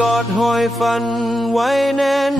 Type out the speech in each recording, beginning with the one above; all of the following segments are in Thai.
กอดห้อยฟันไว้แน่น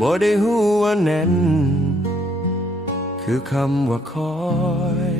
บ่ได้หูว่าแน่น คือคำว่าคอย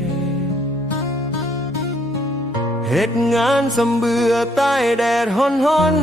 เหตุงานสำเบื่อใต้แดดฮ้อนฮ้อน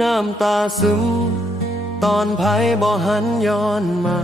น้ำตาซึม ตอนไผบ่หันย้อนมา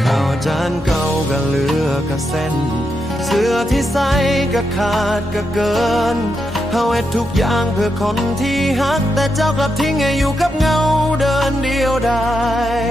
ข้าวจานเก่าก็เหลือกะเส้น เสื้อที่ใส่ก็ขาดก็เกินเฮาเฮ็ดทุกอย่างเพื่อคนที่ฮัก แต่เจ้ากลับทิ้งให้อยู่กับเงาเดินเดียวดาย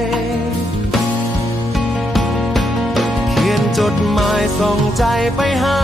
เขียนจดหมายส่งใจไปหา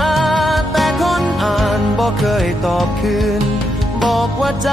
แต่คนอ่านบ่เคยตอบคืน บอกว่าใจ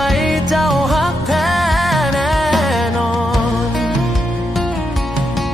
เจ้าฮักแท้แน่นอน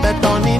แต่ตอนนี้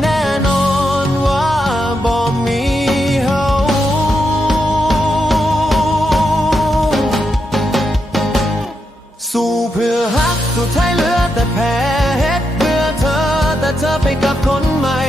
เพื่อฮักสุดท้ายเหลือแต่แพ้เฮ็ดเพื่อเธอ แต่เธอไปกับคนใหม่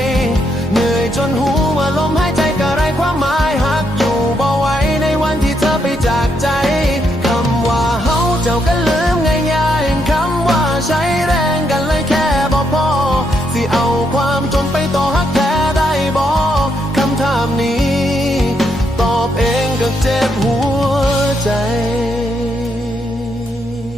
เหนื่อยจนหูว่าลมหายใจก็ไรความหมายฮัก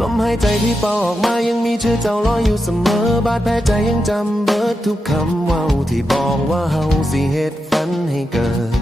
ลมหายใจที่เป่าออกมายังมีชื่อเจ้าลอยอยู่เสมอบาดแผลใจยังจำเบิดทุกคำเว่าที่บอกว่าเฮาสิเหตุฝันให้เกิด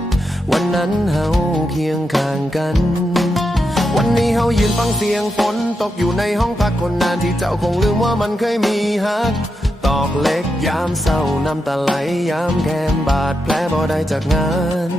วันนั้นเฮาเคียงข้างกัน วันนี้เฮายืนฟังเสียงฝนตกอยู่ในห้องพักคนนานที่เจ้าคงลืมว่ามันเคยมีฮักตอกเล็กยามเศร้าน้ำตาไหลยามแคมบาดแผลบ่ได้จากงาน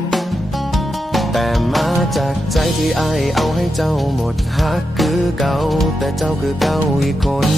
แต่มาจากใจที่อายเอาให้เจ้าหมดฮักคือเก่า แต่เจ้าคือเก่าอีกคน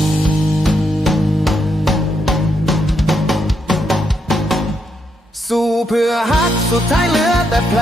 สู้เพื่อฮักสุดท้ายเหลือแต่แผล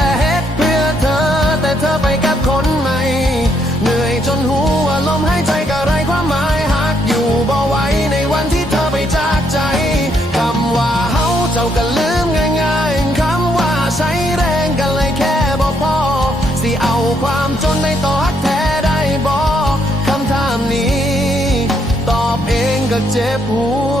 เจ็บหัว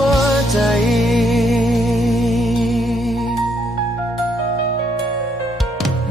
ใจ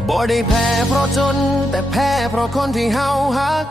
บ่ได้แพ้เพราะจน แต่แพ้เพราะคนที่เฮาฮัก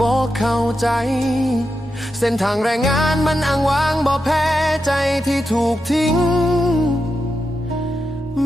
บ่เข้าใจ เส้นทางแรงงานมันอ้างว้างบ่แพ้ใจที่ถูกทิ้ง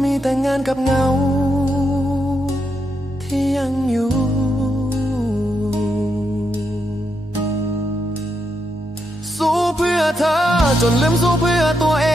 มีแต่งานกับเงา ที่ยังอยู่ อเธอ จนลืมสู้เพื่อตัวเอ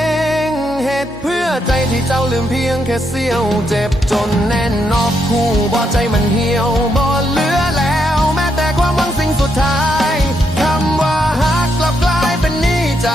ง เหตุเพื่อใจที่เจ้าลืมเพียงแค่เสี้ยว เจ็บจนแน่นนอกคู่บ่ใจมันเหี่ยวบ่เหลือแล้ว แม้แต่ความหวังสิ่งสุดท้ายคำว่าฮักกลับกลายเป็นหนี้ใจ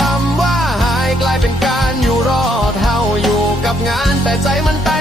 คำว่าหายกลายเป็นการอยู่รอดเฮาอยู่กับงานแต่ใจมันตาย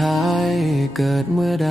ท้ายเกิดเมื่อใด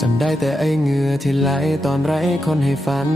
จำได้แต่ไอเหงื่อที่ไหลตอนไร้คนให้ฝัน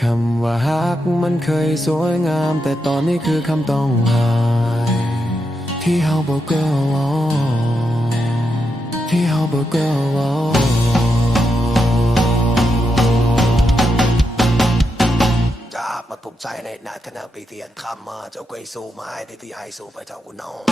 คำว่าฮักมันเคยสวยงาม แต่ตอนนี้คือคำต้องหาย ที่เฮาบอกเก็วอที่เฮาบอกเก็วอจากมาถูกใจในนาธนาปีเทียนคำมาเจ้าไกวสู้มาให้ที่ที่ให้สู้ไปเจ้ากุนอง